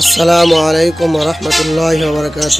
আসসালামু আলাইকুম রহমতুল্লাহ বরকাত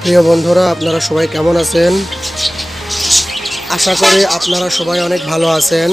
প্রিয় বন্ধুরা, আপনারা সবাই কেমন আছেন? আশা করি আপনারা সবাই অনেক ভালো আছেন।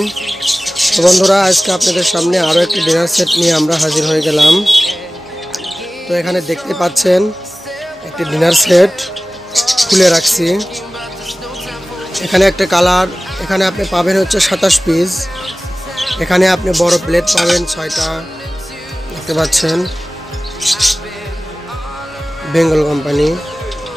তো বন্ধুরা, আজকে আপনাদের সামনে আরও একটি ডিনার সেট নিয়ে আমরা হাজির হয়ে গেলাম। তো এখানে দেখতে পাচ্ছেন, একটি ডিনার সেট খুলে রাখছি। এখানে একটা কালার এখানে আপনি পাবেন হচ্ছে সাতাশ পিস এখানে আপনি বড় প্লেট পাবেন ছয়টা। দেখতে পাচ্ছেন। বেঙ্গল কোম্পানি।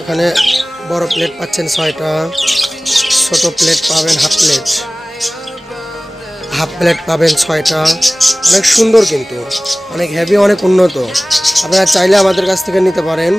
এখানে বড় প্লেট পাচ্ছেন ছয়টা। ছোট প্লেট পাবেন হাফ প্লেট হাফ প্লেট পাবেন ছয়টা। অনেক সুন্দর কিন্তু। অনেক হেভি অনেক উন্নত। আপনারা চাইলে আমাদের কাছ থেকে নিতে পারেন।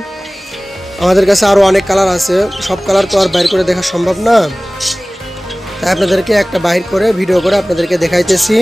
আমাদের কাছে আরও অনেক কালার আছে। সব কালার তো আর বাইর করে দেখা সম্ভব না। তাই আপনাদেরকে একটা বাইর করে ভিডিও করে আপনাদেরকে দেখাইতেছি।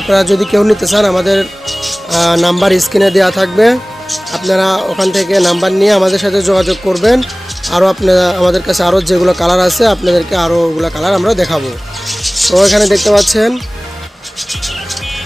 আপনারা যদি কেউ নিতে চান, আমাদের নাম্বার স্ক্রিনে দেওয়া থাকবে। আপনারা ওখান থেকে নাম্বার নিয়ে আমাদের সাথে যোগাযোগ করবেন। আরও আপনারা আমাদের কাছে আরও যেগুলো কালার আছে, আপনাদেরকে আরও ওগুলো কালার আমরা দেখাবো। তো এখানে দেখতে পাচ্ছেন,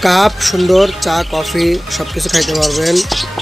কাপ, সুন্দর চা, কফি সব কিছু খাইতে পারবেন।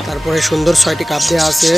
তারপরে সুন্দর ছয়টি কাপ দেওয়া আছে।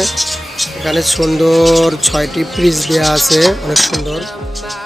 এখানে সুন্দর ছয়টি ফ্রিজ দেওয়া আছে। অনেক সুন্দর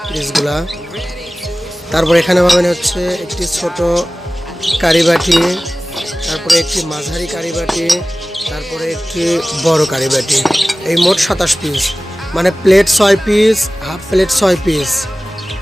ফ্রিজগুলা। তারপর এখানে পাবেন হচ্ছে একটি ছোট কারিবাটি, তারপরে একটি মাঝারি কারিবাটি, তারপরে একটি বড় কারিবাটি। এই মোট সাতাশ পিস মানে প্লেট ছয় পিস হাফ প্লেট ছয় পিস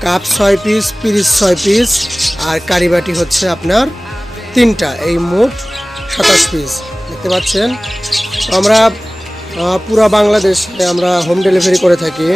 কাপ ছয় পিস পিরিস ছয় পিস আর কারিবাটি হচ্ছে আপনার তিনটা। এই মোট সাতাশ পিস দেখতে পাচ্ছেন? আমরা পুরা বাংলাদেশে আমরা হোম ডেলিভারি করে থাকি।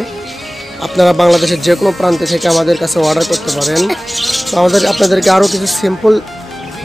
আপনারা বাংলাদেশের যে কোনো প্রান্তে থেকে আমাদের কাছে অর্ডার করতে পারেন। তো আমাদের, আপনাদেরকে আরও কিছু সিম্পল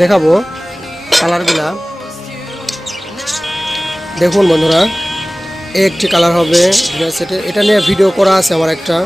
দেখাবো কালারগুলা। দেখুন বন্ধুরা একটি কালার হবে সেটে এটা নিয়ে ভিডিও করা আছে আমার একটা।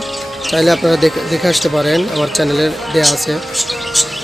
চাইলে আপনারা দেখে দেখে আসতে পারেন, আমার চ্যানেলের দেয়া আছে।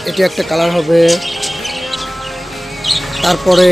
এটি একটা কালার হবে, তারপরে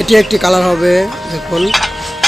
এটি একটি কালার হবে, দেখুন,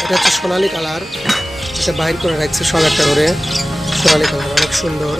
এটা হচ্ছে সোনালি কালার। এটা বাইর করে রাখছি সব একটা করে। কালার অনেক সুন্দর।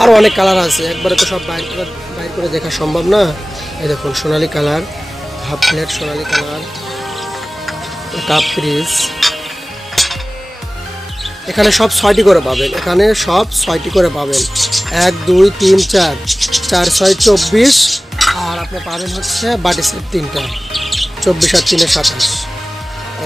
আরও অনেক কালার আছে, একবারে তো সব বাইর করে বাইর করে দেখা সম্ভব না। এই দেখুন, সোনালি কালার, হাফ প্লেট সোনালি কালার, কাপ ফ্রিজ। এখানে সব ছয়টি করে পাবেন, এখানে সব ছয়টি করে পাবেন। এক, দুই, তিন, চার। চার, ছয়, চব্বিশ। আর আপনি পাবেন হচ্ছে বাটি সেট তিনটা, চব্বিশ আর তিনে সাতাশ।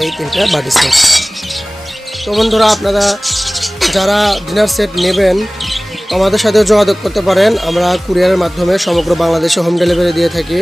এই তিনটা বাটি সেট। তো বন্ধুরা, আপনারা যারা ডিনার সেট নেবেন, আমাদের সাথে যোগাযোগ করতে পারেন। আমরা কুরিয়ারের মাধ্যমে সমগ্র বাংলাদেশে হোম ডেলিভারি দিয়ে থাকি।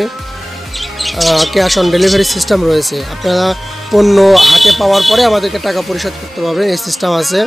ক্যাশ অন ডেলিভারি সিস্টেম রয়েছে। আপনারা পণ্য হাতে পাওয়ার পরে আমাদেরকে টাকা পরিশোধ করতে পারবেন, এই সিস্টেম আছে।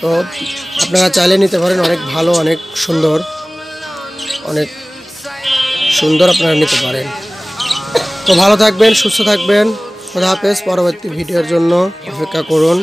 তো আপনারা চাইলে নিতে পারেন, অনেক ভালো, অনেক সুন্দর অনেক সুন্দর আপনারা নিতে পারেন। তো ভালো থাকবেন, সুস্থ থাকবেন। খোদা হাফেজ, পরবর্তী ভিডিওর জন্য অপেক্ষা করুন।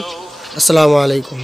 আসসালামু আলাইকুম।